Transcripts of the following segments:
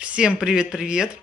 Всем привет-привет!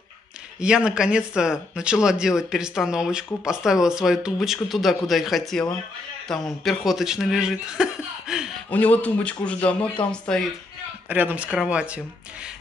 Я наконец-то начала делать перестановочку, поставила свою тубочку туда, куда и хотела. Там он перхоточный лежит. У него тумбочка уже давно там стоит, рядом с кроватью.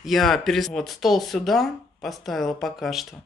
Я перес... вот стол сюда поставила пока что.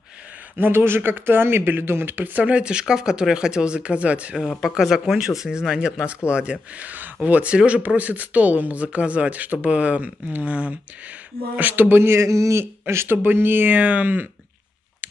Надо уже как-то о мебели думать. Представляете, шкаф, который я хотела заказать, э, пока закончился, не знаю, нет на складе. Вот, Сережа просит стол ему заказать, чтобы, э, чтобы не, не, чтобы не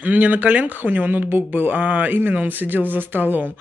не на коленках у него ноутбук был, а именно он сидел за столом.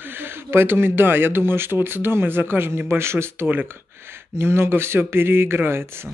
Поэтому, да, я думаю, что вот сюда мы закажем небольшой столик. Немного все переиграется.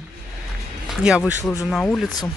Я вышла уже на улицу.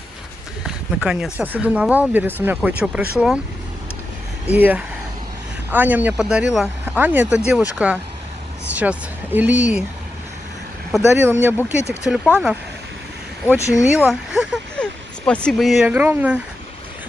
Наконец. Сейчас иду на Wildberries, у меня кое-что пришло. И Аня мне подарила... Аня, это девушка сейчас Ильи, подарила мне букетик тюльпанов. Очень мило. Спасибо ей огромное.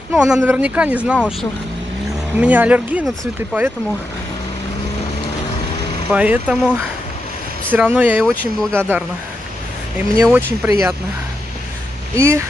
Ну, она наверняка не знала, что у меня аллергия на цветы, поэтому... Поэтому все равно я ей очень благодарна. И мне очень приятно. И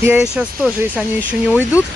я ей сейчас тоже, если они еще не уйдут,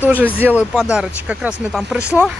тоже сделаю подарочек. Как раз мне там пришло.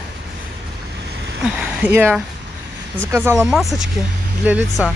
Я заказала масочки для лица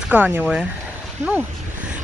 тканевые. Ну,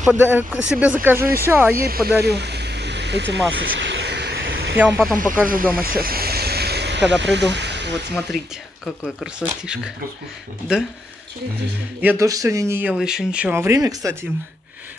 под... себе закажу еще, а ей подарю эти масочки. Я вам потом покажу дома сейчас, когда приду. Вот смотрите, какой красотишка. Да? Я тоже сегодня не ела еще ничего. А время, кстати,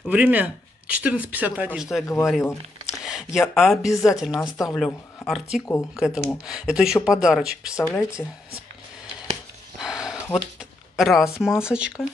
время 14.51, что я говорила. Я обязательно оставлю артикул к этому. Это еще подарочек, представляете? Вот раз масочка,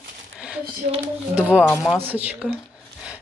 два масочка,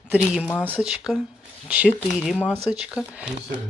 три масочка, четыре масочка,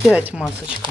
пять масочка.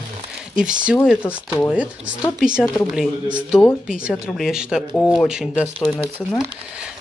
И все это стоит 150 рублей. 150 рублей. Я считаю, очень достойная цена.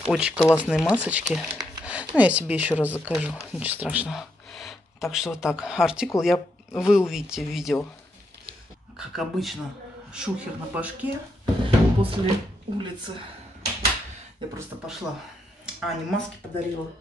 Очень классные масочки. Ну, я себе еще раз закажу, ничего страшного. Так что вот так. Артикул я вы увидите в видео. Как обычно, шухер на башке после улицы. Я просто пошла. Аня маски подарила.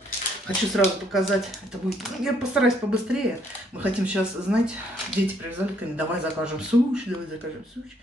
Хочу сразу показать. Это будет... Я постараюсь побыстрее. Мы хотим сейчас, знаете, дети привязали ко мне. Давай закажем суши, давай закажем суши.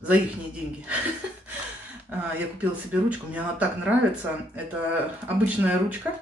За их деньги. А, я купила себе ручку, мне она так нравится. Это обычная ручка.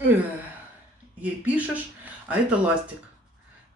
Ей пишешь, а это ластик.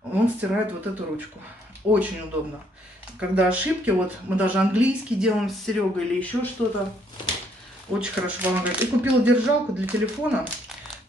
Он стирает вот эту ручку. Очень удобно. Когда ошибки, вот мы даже английский делаем с Серегой или еще что-то. Очень хорошо помогает. И купила держалку для телефона.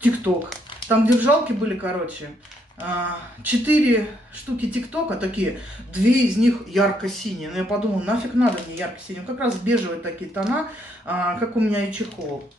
ТикТок. Там держалки были, короче. А, четыре штуки ТикТока такие, две из них ярко-синие. Но я подумала, нафиг надо мне ярко-синие. Как раз бежевые такие тона, а, как у меня и чехол.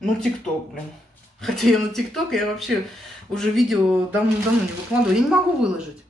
Ну, ТикТок, блин. Хотя я на ТикТок, я вообще уже видео давно-давно не выкладываю. Я не могу выложить.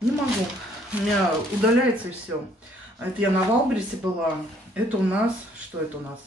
Не могу. У меня удаляется и все. Это я на Wildberries была. Это у нас... Что это у нас?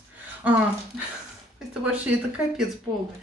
А, это вообще, это капец полный.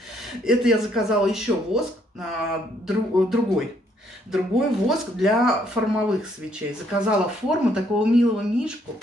Это я заказала еще воск, другой. Другой воск для формовых свечей. Заказала форму такого милого мишку.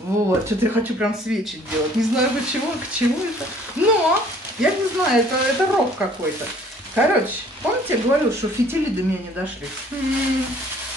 Вот, что-то я хочу прям свечи делать. Не знаю почему, к чему это. Но, я не знаю, это, это рок какой-то. Короче, помните, я говорила, что фитили до меня не дошли?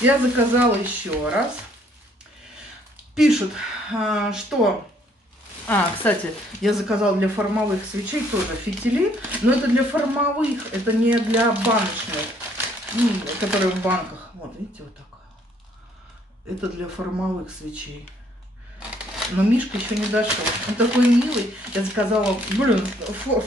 Я заказала еще раз. Пишут, а, что а, кстати, я заказала для формовых свечей тоже фитили, но это для формовых, это не для баночных, ну, которые в банках. Вот, видите, вот такое. Это для формовых свечей. Но Мишка еще не дошел. Он такой милый. Я заказала, блин,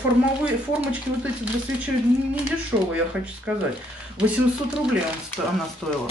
формовые формочки вот эти для свечей не, дешевые, я хочу сказать. 800 рублей он, она стоила.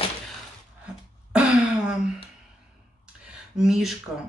Мишка.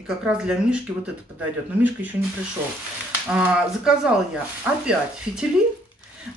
И как раз для Мишки вот это подойдет. Но Мишка еще не пришел. А, заказала я опять фитили.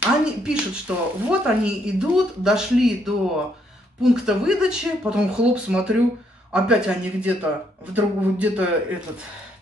Они пишут, что вот они идут, дошли до пункта выдачи. Потом хлоп, смотрю, опять они где-то в другую, где-то этот,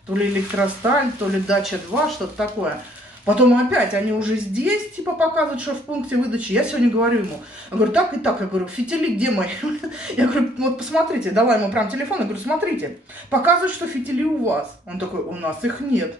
то ли электросталь, то ли дача 2, что-то такое. Потом опять они уже здесь, типа, показывают, что в пункте выдачи. Я сегодня говорю ему, я говорю, так и так, я говорю, фитили где мои? Я говорю, вот посмотрите, давай ему прям телефон, я говорю, смотрите, показывают, что фитили у вас. Он такой, у нас их нет.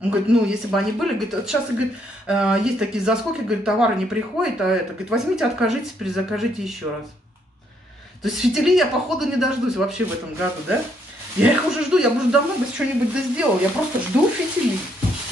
Он говорит, ну, если бы они были, говорит, сейчас, говорит, э, есть такие заскоки, говорит, товары не приходят, а это, говорит, возьмите, откажитесь, перезакажите еще раз. То есть фитили я, походу, не дождусь вообще в этом году, да? Я их уже жду, я бы уже давно бы что-нибудь сделал. Я просто жду фитили.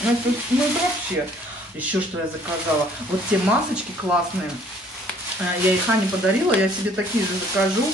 Ну, это, ну, это вообще. Еще что я заказала. Вот те масочки классные. Э, я их Ане подарила, я себе такие же закажу.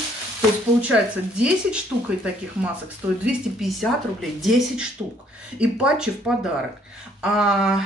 То есть получается 10 штук таких масок стоит 250 рублей, 10 штук. И патчи в подарок. А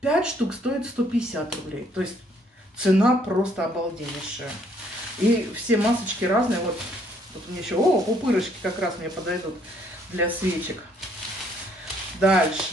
5 штук стоит 150 рублей. То есть цена просто обалденнейшая. И все масочки разные. Вот, вот мне еще, о, пупырышки как раз мне подойдут для свечек. Дальше.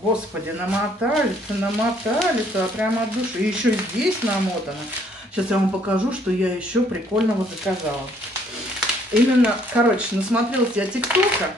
Господи, намотали-то, намотали-то прямо от души. И еще здесь намотано. Сейчас я вам покажу, что я еще прикольного заказала. Именно, короче, насмотрелась я ТикТока.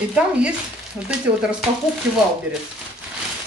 И там есть вот эти вот распаковки Wildberries.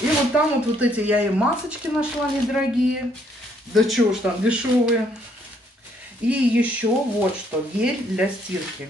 И вот там вот, вот эти я и масочки нашла недорогие. Да чего уж там, дешевые. И еще вот что, гель для стирки.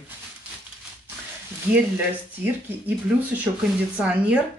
Гель для стирки и плюс еще кондиционер.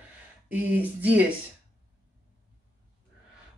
И здесь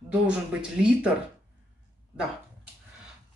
должен быть литр. Да,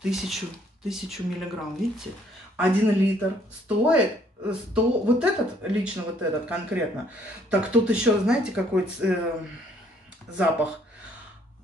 тысячу, тысячу миллиграмм, видите? Один литр стоит 100, вот этот, лично вот этот конкретно. Так тут еще, знаете, какой э, запах?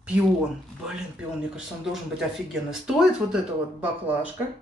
пион. Блин, пион, мне кажется, он должен быть офигенный. Стоит вот эта вот баклажка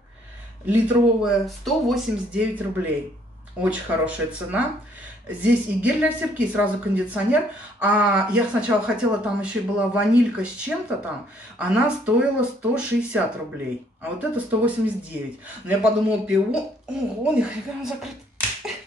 литровая 189 рублей. Очень хорошая цена. Здесь и гель для стирки, и сразу кондиционер. А я сначала хотела, там еще была ванилька с чем-то там. Она стоила 160 рублей. А вот это 189. Но я подумала, пион... Ого, нихрена он закрыт.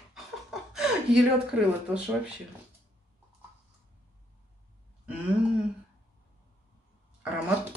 Еле открыла, это уж вообще. М -м -м аромат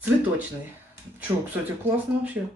цветочный. Че, кстати, классно вообще.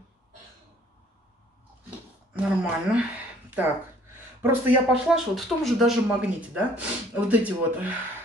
Нормально. Так. Просто я пошла, что вот в том же даже магните, да, вот эти вот,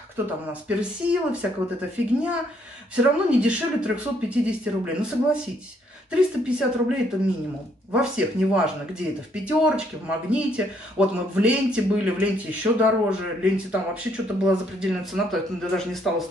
кто там у нас, персилы, всякая вот эта фигня, все равно не дешевле 350 рублей. Ну, согласитесь. 350 рублей это минимум. Во всех, неважно, где это, в пятерочке, в магните. Вот мы в ленте были, в ленте еще дороже. В ленте там вообще что-то была запредельная цена, то это даже не стало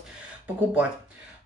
покупать.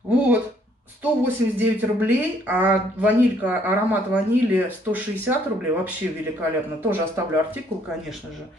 Вот, 189 рублей, а ванилька, аромат ванили 160 рублей, вообще великолепно. Тоже оставлю артикул, конечно же,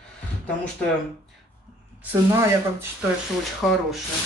потому что цена, я как считаю, что очень хорошая.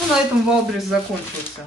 Ну, на этом Wildberries закончился.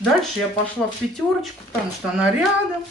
Дальше я пошла в пятерочку, потому что она рядом.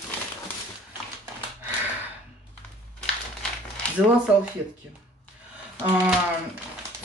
Взяла салфетки. А,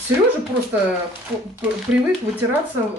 Сережа просто привык вытираться,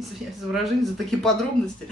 извиняюсь за выражение, за такие подробности,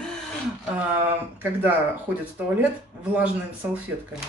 а, когда ходит в туалет влажными салфетками.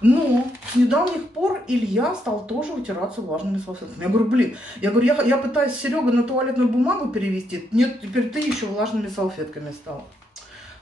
Но с недавних пор Илья стал тоже вытираться влажными салфетками. Я говорю, блин, я говорю, я, я пытаюсь Серега на туалетную бумагу перевести, нет, теперь ты еще влажными салфетками стал.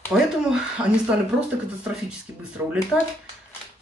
Поэтому они стали просто катастрофически быстро улетать,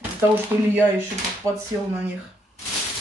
из-за того, что Илья еще подсел на них.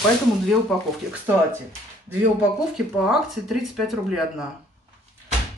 Поэтому две упаковки. Кстати, две упаковки по акции 35 рублей одна.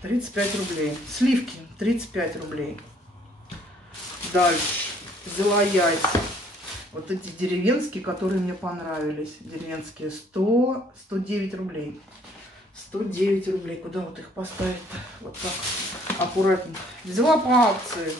35 рублей. Сливки 35 рублей. Дальше. Взяла яйца. Вот эти деревенские, которые мне понравились. Деревенские 100, 109 рублей. 109 рублей. Куда вот их поставить-то? Вот так. Аккуратненько. Взяла по акции.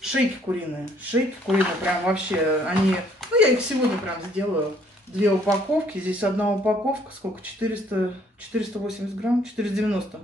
Шейки куриные. Шейки куриные прям вообще, они... Ну, я их сегодня прям сделаю две упаковки. Здесь одна упаковка, сколько? 400, 480 грамм? 490.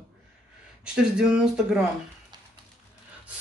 490 грамм.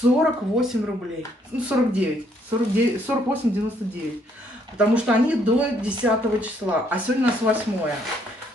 48 рублей. Ну, 49. 49 48, 99. Потому что они до 10 числа. А сегодня у нас 8.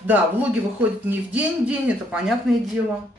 Да, влоги выходят не в день день, это понятное дело.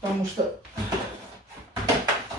Потому что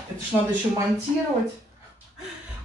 это ж надо еще монтировать.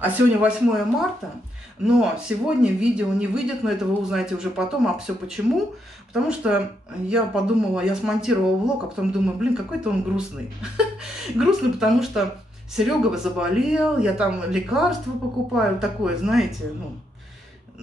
А сегодня 8 марта. Но сегодня видео не выйдет, но это вы узнаете уже потом. А все почему? Потому что я подумала, я смонтировала влог, а потом думаю, блин, какой-то он грустный. Грустный, потому что Серега заболел, я там лекарства покупаю, такое, знаете, ну,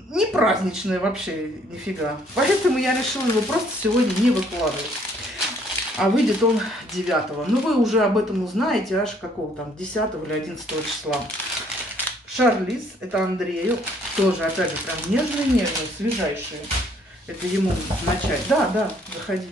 не праздничное вообще, нифига. Поэтому я решила его просто сегодня не выкладывать. А выйдет он 9 Ну, вы уже об этом узнаете аж какого там, 10 или 11 числа. Шарлиз, это Андрею, тоже, опять же, прям нежные-нежные, свежайшие. Это ему начать. Да, да, заходи.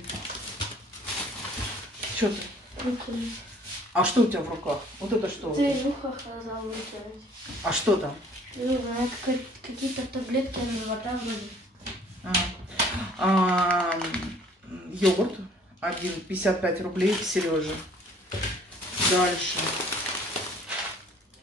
Что ты? А что у тебя в руках? Вот это что? Ты в ухах сказал вытянуть. А что там? Ну, какие-то таблетки от живота вроде. А, а, йогурт. Один, 55 рублей Сережа. Дальше.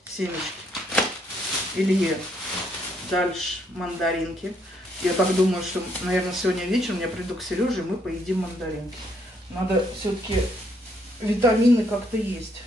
Семечки. Илье. Дальше мандаринки. Я так думаю, что, наверное, сегодня вечером я приду к Сереже, и мы поедим мандаринки. Надо все-таки витамины как-то есть.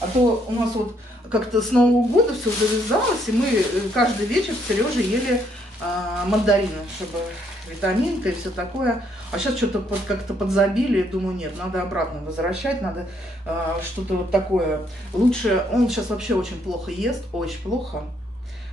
А то у нас вот как-то с Нового года все завязалось, и мы э, каждый вечер с Сережей ели а, мандарины, чтобы витаминка и все такое. А сейчас что-то под, как-то подзабили, думаю, нет, надо обратно возвращать, надо а, что-то вот такое. Лучше, он сейчас вообще очень плохо ест, очень плохо.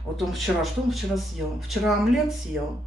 Вот он вчера, что он вчера съел? Вчера омлет съел,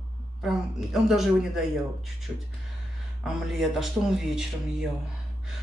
прям, он даже его не доел чуть-чуть. Омлет, а что он вечером ел?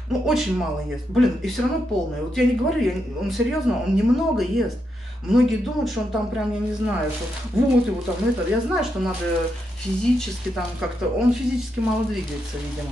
Ну, очень мало ест. Блин, и все равно полный. Вот я не говорю, я- он серьезно, он немного ест. Многие думают, что он там прям, я не знаю, что вот его там это. Я знаю, что надо физически там как-то... Он физически мало двигается, видимо.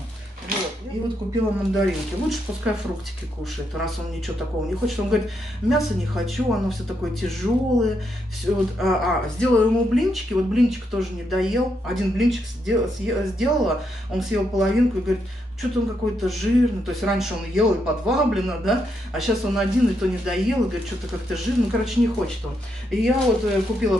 Вот. И вот купила мандаринки. Лучше пускай фруктики кушает, раз он ничего такого не хочет. Он говорит, мясо не хочу, оно все такое тяжелое. Все вот, а, а, сделала ему блинчики, вот блинчик тоже не доел. Один блинчик сдел- сделала, он съел половинку и говорит, что-то он какой-то жирный. То есть раньше он ел и по два блина, да, а сейчас он один и то не доел, и говорит, что-то как-то жирный. Ну, короче, не хочет он. И я вот э, купила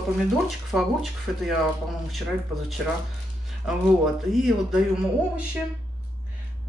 помидорчиков, огурчиков, это я, по-моему, вчера или позавчера. Вот. И вот даю ему овощи.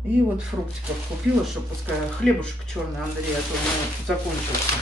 И вот фруктиков купила, чтобы пускай хлебушек черный Андрей, а то него закончился.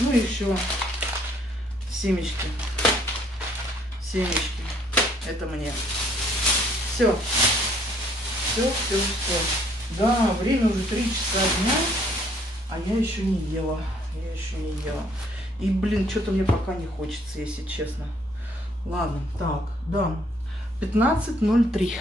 Ну и еще семечки. Семечки. Это мне. Все. Все, все, все. Да, время уже 3 часа дня, а я еще не ела. Я еще не ела. И, блин, что-то мне пока не хочется, если честно. Ладно, так, да. 15.03.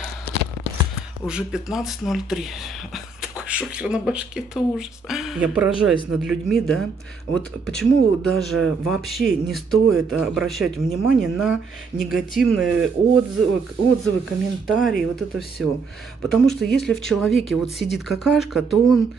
Уже 15.03. Такой шокер на башке, это ужас. Я поражаюсь над людьми, да. Вот почему даже вообще не стоит обращать внимание на негативные отзывы, отзывы комментарии, вот это все. Потому что если в человеке вот сидит какашка, то он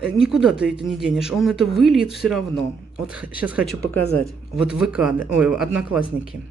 э, никуда ты это не денешь, он это выльет все равно. Вот сейчас хочу показать. Вот ВК, ой, одноклассники.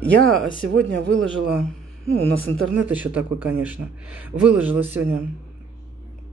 Я сегодня выложила, ну, у нас интернет еще такой, конечно, выложила сегодня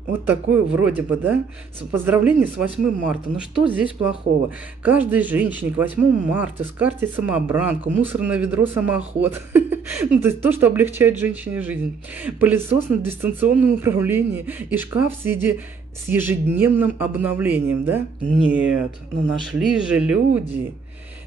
вот такую вроде бы, да, поздравление с 8 марта. Ну что здесь плохого? Каждой женщине к 8 марта с карте самообранку, мусорное ведро самоход. Ну, то есть то, что облегчает женщине жизнь. Пылесос на дистанционном управлении и шкаф с, с ежедневным обновлением, да? Нет, ну нашли же люди.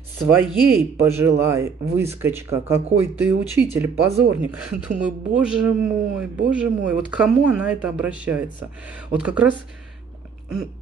Своей пожелай, выскочка, какой ты учитель, позорник. Думаю, боже мой, боже мой, вот кому она это обращается? Вот как раз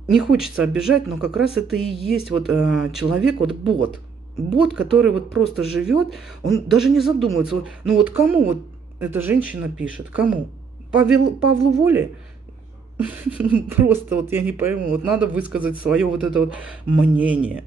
не хочется обижать, но как раз это и есть вот э, человек, вот бот. Бот, который вот просто живет, он даже не задумывается. Вот, ну вот кому вот эта женщина пишет? Кому? Павел, Павлу Воле? Просто вот я не пойму. Вот надо высказать свое вот это вот мнение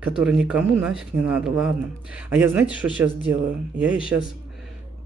которое никому нафиг не надо, ладно. А я знаете, что сейчас делаю? Я ей сейчас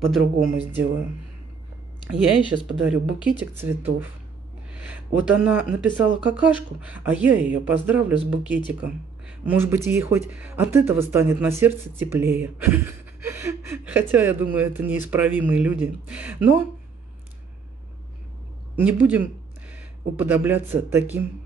по-другому сделаю. Я ей сейчас подарю букетик цветов. Вот она написала какашку, а я ее поздравлю с букетиком. Может быть, ей хоть от этого станет на сердце теплее. Хотя, я думаю, это неисправимые люди. Но не будем уподобляться таким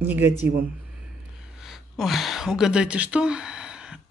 негативом. Ой, угадайте, что?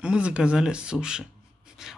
Мы заказали суши.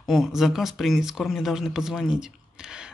О, заказ принят, скоро мне должны позвонить.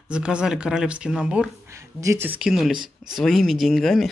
Заказали королевский набор. Дети скинулись своими деньгами.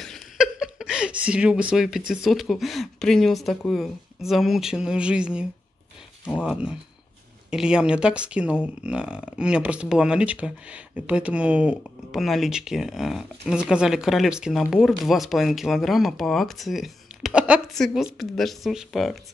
Серега свою пятисотку принес такую замученную жизнью. Ладно. Илья мне так скинул. а, У меня просто была наличка, и поэтому по наличке э, мы заказали королевский набор 2,5 килограмма по акции. По акции, господи, даже суши по акции.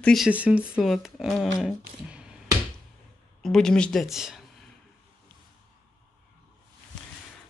1700. Ай. Будем ждать.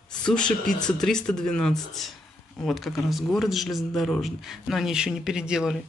Суши пицца 312. Вот как раз город железнодорожный. Но они еще не переделали.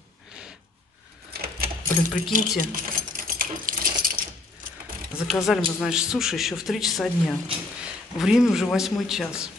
Блин, прикиньте. Заказали мы, значит, суши еще в 3 часа дня. Время уже восьмой час.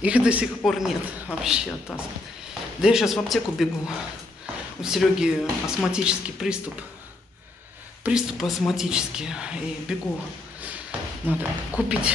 Их до сих пор нет вообще. Так. Да я сейчас в аптеку бегу. У Сереги астматический приступ. Приступ астматический. И бегу. Надо купить.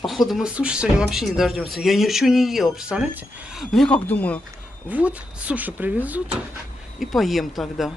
Походу мы суши сегодня вообще не дождемся. Я ничего не ела, представляете? Ну, я как думаю, вот суши привезут и поем тогда.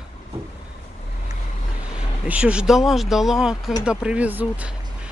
Еще ждала, ждала, когда привезут.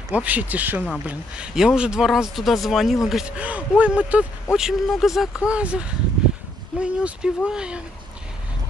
Вообще тишина, блин. Я уже два раза туда звонила, говорит, ой, мы тут очень много заказов, мы не успеваем.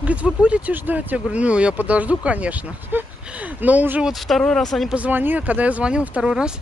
Говорит, вы будете ждать? Я говорю, ну, я подожду, конечно. Но уже вот второй раз они позвонили, когда я звонила второй раз,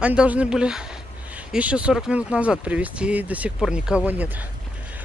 они должны были еще 40 минут назад привезти, и до сих пор никого нет.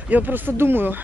Я просто думаю,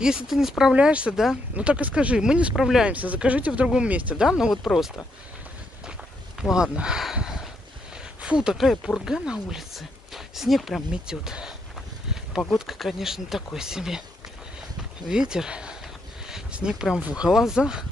если ты не справляешься, да, ну так и скажи, мы не справляемся, закажите в другом месте, да, ну вот просто. Ладно. Фу, такая пурга на улице. Снег прям метет. Погодка, конечно, такой себе. Ветер. Снег прям в глазах.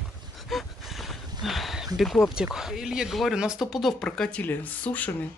Бегу в аптеку. Илье говорю, на сто пудов прокатили с сушами.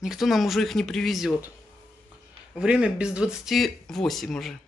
Никто нам уже их не привезет. Время без 28 уже.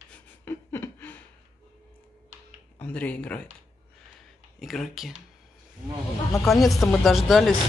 Андрей играет. Игроки. Наконец-то мы дождались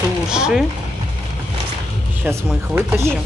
суши. Сейчас мы их вытащим.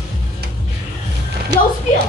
Я успел.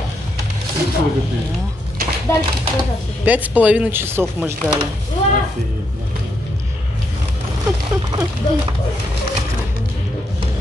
Пять с половиной часов мы ждали.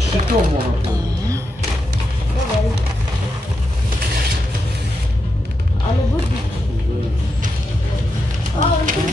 Щитом можно Давай. А ну будет? А, он тут.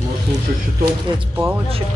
Может лучше щитом? Пять палочек.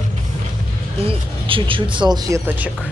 И чуть-чуть салфеточек.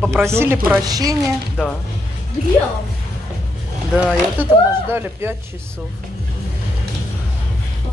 Попросили прощения. Да. Где он? Да, и вот это мы ждали 5 часов.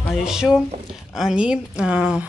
А еще они, э,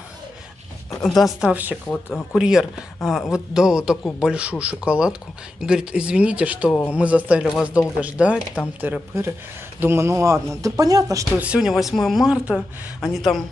доставщик, вот э, курьер, э, вот дал вот такую большую шоколадку. И говорит, извините, что мы заставили вас долго ждать, там тыры-пыры. Думаю, ну ладно. Да понятно, что сегодня 8 марта, они там,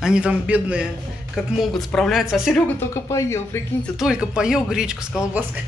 они там бедные, как могут, справляются. А Серега только поел, прикиньте, только поел гречку с колбаской.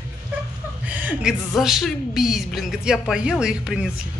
Говорит, зашибись, блин. Говорит, я поела, их принесли.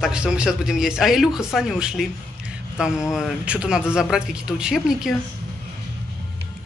Так что мы сейчас будем есть. А Илюха с Аней ушли. Там э, что-то надо забрать, какие-то учебники.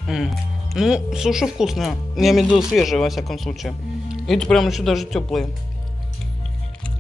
М. Ну, суши вкусные. Я имею в виду свежие, во всяком случае. Эти прям еще даже теплые.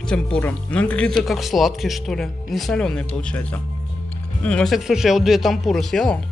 Темпура. Ну, они какие-то как сладкие, что ли. Не соленые, получается. Во всяком случае, я вот две тампуры съела.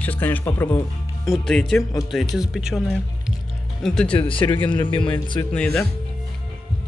Сейчас, конечно, попробую вот эти, вот эти запеченные. Вот эти Серегин любимые цветные, да?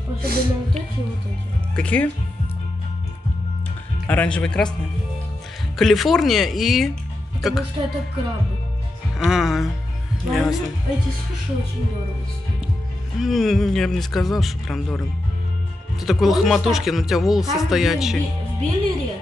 Особенно вот эти и вот эти. Какие? Оранжевые, красные. Калифорния и... Потому Как? что это крабы. А, Но ясно. они- Эти суши очень дорого стоят. Я бы не сказал, что прям дорого. Ты такой Помнишь, лохматушкин, у тебя волосы Там, где стоячие. В, в Белере,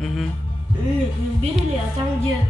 Мгм. Нет, не в Бериле, а там, где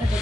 этот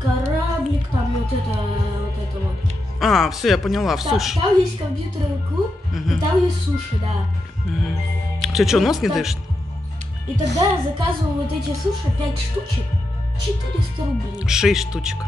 кораблик, там вот это, вот это вот. А, все, я поняла, в Та- суши. Там есть компьютерный клуб, и Мгм. там есть суши, да. Че, что, нос не дышит? И тогда я заказывал вот эти суши 5 штучек, 400 рублей. Шесть штучек.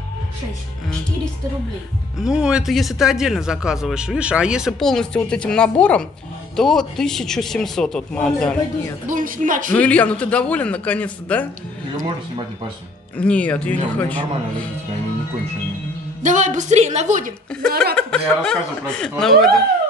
6. Мгм. 400 рублей. Ну, это если ты отдельно заказываешь, видишь? А если полностью вот этим набором, то 1700 вот мы отдали. Нет. будем снимать Ну. Илья, ну ты доволен наконец-то, да? Ее можно снимать не парься. Нет, я не Ну, хочу. Нормально, родители, они не конченые. Давай быстрее, наводим на рак. Ну, Я рассказываю про Ну,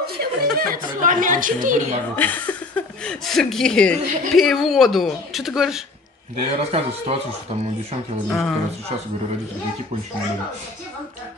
Всем привет, с вами конченые были А4. на группе. Сергей, пей воду. Что ты говоришь? Да я рассказываю ситуацию, что там у девчонки вот А. сейчас, говорю, родители конченые были.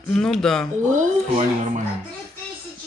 Ну да. В плане нормально.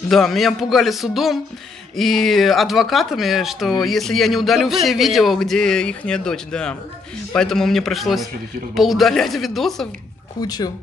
Да, меня пугали судом и адвокатами, что если я не удалю все видео, где их дочь, да. Поэтому мне пришлось поудалять видосов кучу.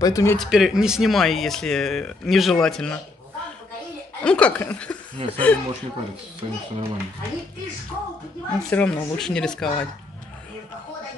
Поэтому я теперь не снимаю, если нежелательно. Ну как, Нет, с этим можешь не париться, с этим все нормально. но все равно лучше не рисковать.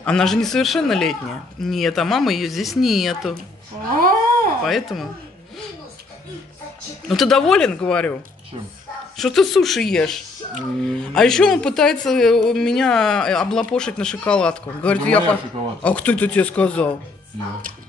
Она же несовершеннолетняя. Нет, а мамы ее здесь нету. Поэтому. Ну ты доволен, говорю? Чем? Что ты суши ешь? А еще он пытается э, меня облапошить на шоколадку. Говорит, Это я... по- шоколадка. А кто это тебе сказал?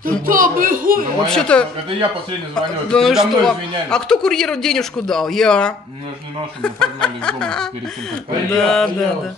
Ты кто бы? Это Вообще-то-. Это я последний звоню. Это Да что? А кто курьеру денежку дал? Я. Ну, же не ношу, мы погнали из дома перед тем, как Да, да, да.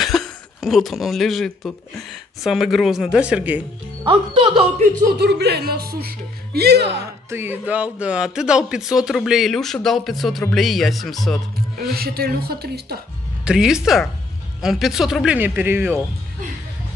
Вот он, он лежит тут. Самый грозный, да, Сергей? А кто дал 500 рублей на суши? Я! Ты дал, да. Ты дал 500 рублей, Илюша дал 500 рублей, и я 700. Значит, Илюха 300. 300? Он 500 рублей мне перевел.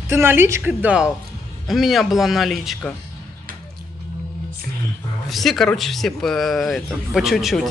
Ты наличкой дал? У меня была наличка. Все, короче, все по, это, по чуть-чуть.